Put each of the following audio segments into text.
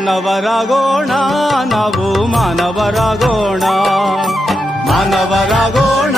ಮಾನವರಾಗೋಣ ನಾವು ಮಾನವರಾಗೋಣ. ಮಾನವರಾಗೋಣ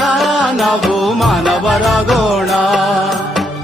ನಾವು ಮಾನವರಾಗೋಣ.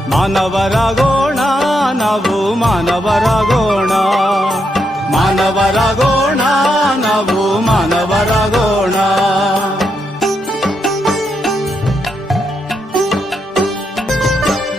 ಮಾನವರಾಗೋಣ ನಾವು ಮಾನವರಾಗೋಣ. ಮಾನವರಾಗೋಣ ನಾವು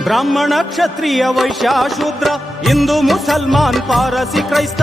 ಬ್ರಾಹ್ಮಣ ಕ್ಷತ್ರಿಯ ವೈಶ್ಯ ಶೂದ್ರ ಹಿಂದೂ ಮುಸಲ್ಮಾನ್ ಪಾರಸಿ ಕ್ರೈಸ್ತ.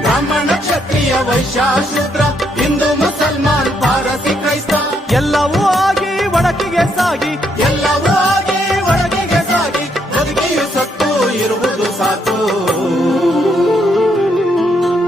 ಬ್ರಾಹ್ಮಣ ಕ್ಷತ್ರಿಯ ವೈಶ್ಯ ಶೂದ್ರ ಹಿಂದೂ ಮುಸಲ್ಮಾನ್ ಪಾರಸಿ ಕ್ರೈಸ್ತ. ಎಲ್ಲವೂ ಆಗಿ ಒಡಕಿಗೆ ಸಾಗಿ, ಎಲ್ಲವೂ ಆಗಿ ಒಡಕಿಗೆ ಸಾಗಿ, ಬದುಕಿಯು ಸತ್ತು, ಇರುವುದು ಸಾಕು.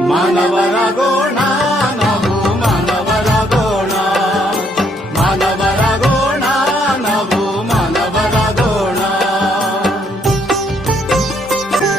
ಮಾನವರಾಗೋಣ ನಾವು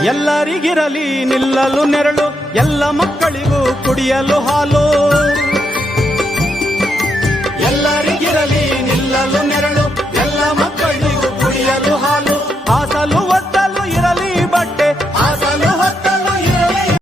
ಎಲ್ಲರಿಗಿರಲಿ ನಿಲ್ಲಲು ನೆರಳು ಎಲ್ಲ ಮಕ್ಕಳಿಗೂ ಕುಡಿಯಲು ಹಾಲು.